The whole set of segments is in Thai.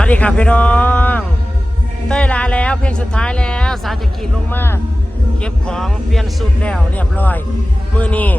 วัสดีครับพี่น้อง เต้ยลาแล้วเพลงสุดท้ายแล้วสาวจะกีดลงมาเก็บของเปลี่ยนสุดแล้วเรียบร้อย มือนี้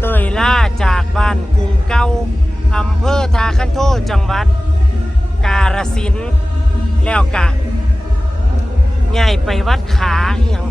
เต้ยล่าจากบ้านกรุงเก้าอำเภอทาคันโทจังหวัด กาฬสินธุ์แล้วกะใหญ่ไปวัดขาอย่าง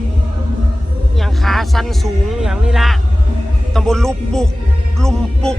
อย่างขาสั้นสูงอย่างนี้ละตำบลลุบปุกลุมปุก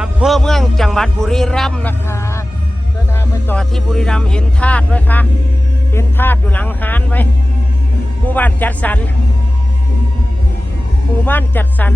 อำเภอเมืองจังหวัดบุรีรัมย์นะคะ ต่อที่บุรีรัมย์เห็นธาตุไหมคะ เห็นธาตุอยู่หลังฮานไหมหมู่บ้านจัดสรรหมู่บ้านจัดสรร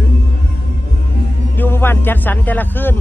อยู่หมู่บ้านจัดสรรแต่ละคืน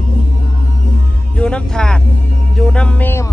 อยู่น้ำธาตุอยู่น้ำเมม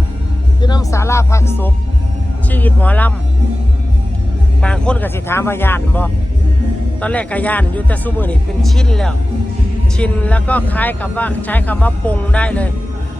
อยู่น้ำสาราพักศพชีวิตหมอลำบางคนก็สิถามว่ายานบ่ตอนแรกก็ยานอยู่แต่ซุมือนี่เป็นชิ้นแล้ว ชินแล้วก็คล้ายกับว่าใช้คำว่าปรุงได้เลย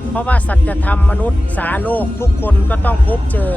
เพราะว่าสัจธรรมมนุษย์สาโลกทุกคนก็ต้องพบเจอ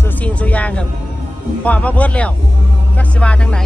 สุสิ่งสุยางกับพอมาเบิดแล้วจัสิบาทางไหน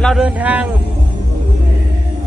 เราเดินทาง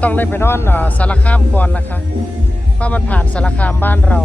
ต้องได้ไปนอนสารคามก่อนนะคะเพราะมันผ่านสารคามบ้านเรา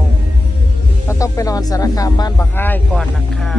เราต้องไปนอนสารคามบ้านบักอ้ายก่อนนะคะ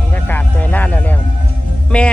บรรยากาศเตยล่าแล้วๆแม่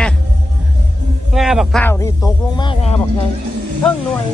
งาบักพร้านี่ตกลงมากงาบักไงเพิ่งหน่วย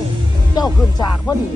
เจ้าขึ้นฉากพอดี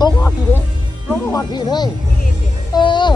ตกหอดพี่เด้ลงหอดพี่เลย เออ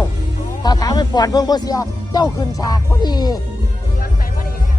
ถ้าถามไปปอดเบิ่งบ่เสีย เจ้าขึ้นฉากพอดี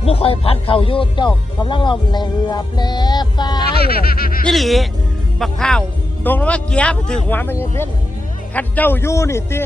มุคอยพัดเข่ายู่เจ้ากำลังเราแหลบแหลบไปอยู่น่ะอีหลีบักพร้าวตกลงมาเกียร์ไปถือหัวมันยังเพ่นคันเจ้าอยู่นี่ติ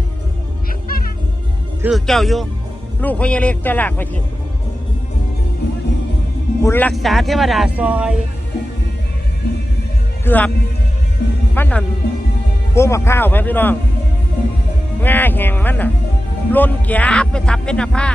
ถือเจ้าอยู่ ลูกพญเล็กจะลากไปทิ้งบุญรักษาเทวดาซอย กือบมันนั่นโกมะข้าวไหมพี่น้องง่าแห่งมันน่ะลนแกบไปทับเป็นอาผ้า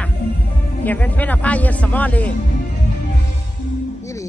เก็นเป็นเป็นอาผ้าเย็ดสมอเลยนี่หลี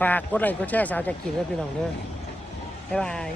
ฝากกดไลค์กดแชร์สาวจะกินแล้วพี่น้องเด้อบ๊ายบาย